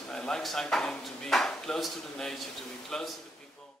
and I like cycling to be close to the nature, to be close to the people.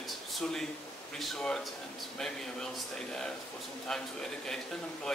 It's Suli Resort, and maybe I will stay there for some time to educate unemployed.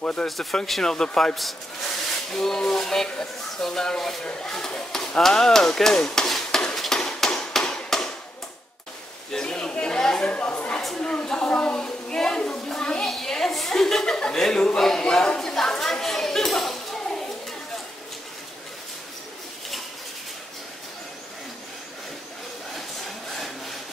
What is the function of the pipes? You make a solar water heater. Ah, okay.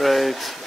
Right.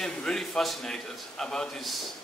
Became really fascinated about these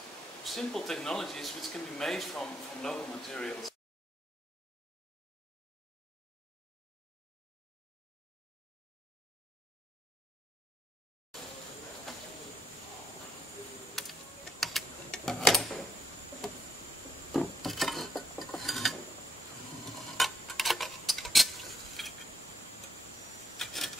simple technologies which can be made from, from local materials.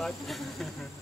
Pipe.